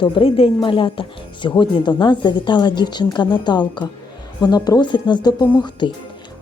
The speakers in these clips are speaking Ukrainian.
Добрий день, малята! Сьогодні до нас завітала дівчинка Наталка. Вона просить нас допомогти.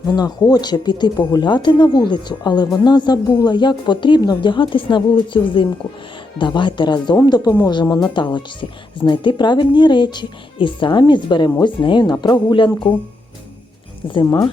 Вона хоче піти погуляти на вулицю, але вона забула, як потрібно вдягатись на вулицю взимку. Давайте разом допоможемо Наталочці знайти правильні речі і самі зберемось з нею на прогулянку. Зима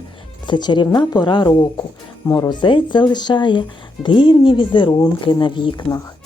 це чарівна пора року. Морозець залишає дивні візерунки на вікнах.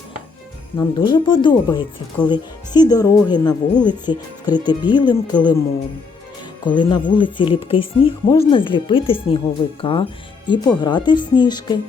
Нам дуже подобається, коли всі дороги на вулиці вкриті білим килимом. Коли на вулиці ліпкий сніг, можна зліпити сніговика і пограти в сніжки.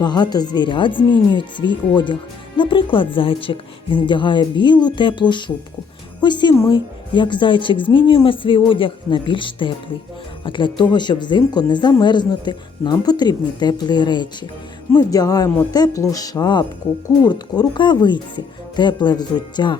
Багато звірят змінюють свій одяг. Наприклад, зайчик він вдягає білу теплу шубку. Ось і ми, як зайчик, змінюємо свій одяг на більш теплий. А для того, щоб взимку не замерзнути, нам потрібні теплі речі. Ми вдягаємо теплу шапку, куртку, рукавиці, тепле взуття.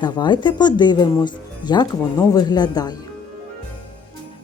Давайте подивимось, як воно виглядає.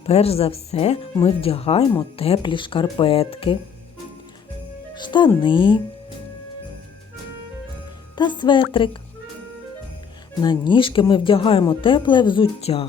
Перш за все, ми вдягаємо теплі шкарпетки, штани та светрик. На ніжки ми вдягаємо тепле взуття.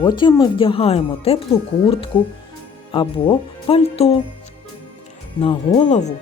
Потім ми вдягаємо теплу куртку або пальто. На голову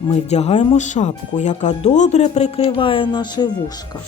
ми вдягаємо шапку, яка добре прикриває наші вушка.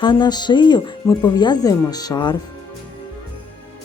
А на шию ми пов'язуємо шарф.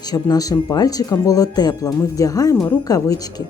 Щоб нашим пальчикам було тепло, ми вдягаємо рукавички.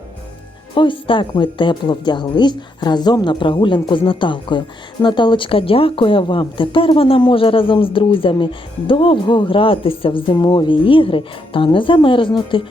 Ось так ми тепло вдяглись разом на прогулянку з Наталкою. Наталочка дякує вам. Тепер вона може разом з друзями довго гратися в зимові ігри та не замерзнути.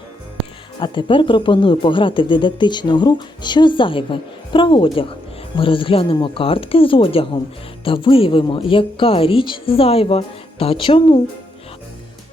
А тепер пропоную пограти в дидактичну гру Що зайве про одяг. Ми розглянемо картки з одягом та виявимо, яка річ зайва та чому.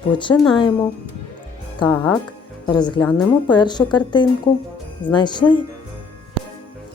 Починаємо. Так, розглянемо першу картинку. Знайшли?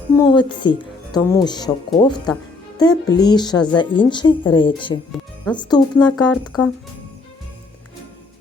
Молодці, тому що кофта тепліша за інші речі. Наступна картка.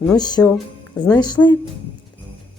Ну що, знайшли?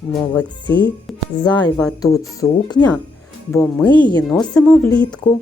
Молодці, зайва тут сукня, бо ми її носимо влітку.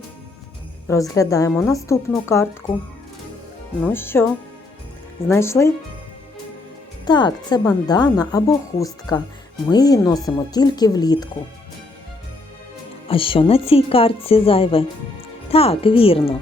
Розглядаємо наступну картку. Ну що, знайшли? Так, це бандана або хустка. Ми її носимо тільки влітку. А що на цій картці зайве? Так, вірно.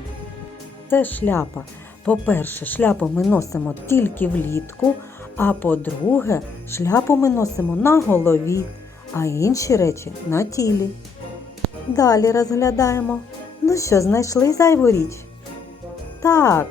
Це шляпа. По-перше, шляпу ми носимо тільки влітку, а по-друге, шляпу ми носимо на голові, а інші речі на тілі. Далі розглядаємо. Ну що, знайшли зайву річ? Так,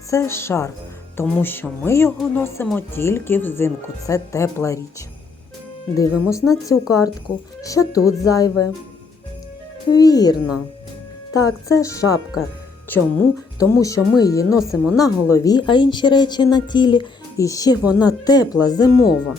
це шарф, тому що ми його носимо тільки взимку. Це тепла річ. Дивимось на цю картку. Що тут зайве? Вірно. Так, це шапка. Чому? Тому що ми її носимо на голові, а інші речі на тілі, і ще вона тепла, зимова.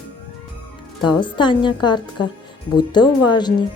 Та остання картка. Будьте уважні.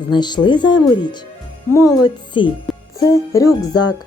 Знайшли зайву річ? Молодці! Це рюкзак,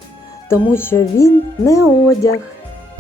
тому що він не одяг.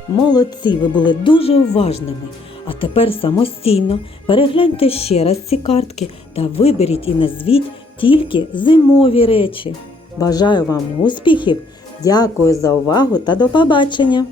Молодці, ви були дуже уважними. А тепер самостійно перегляньте ще раз ці картки та виберіть і назвіть тільки зимові речі. Бажаю вам успіхів! Дякую за увагу та до побачення!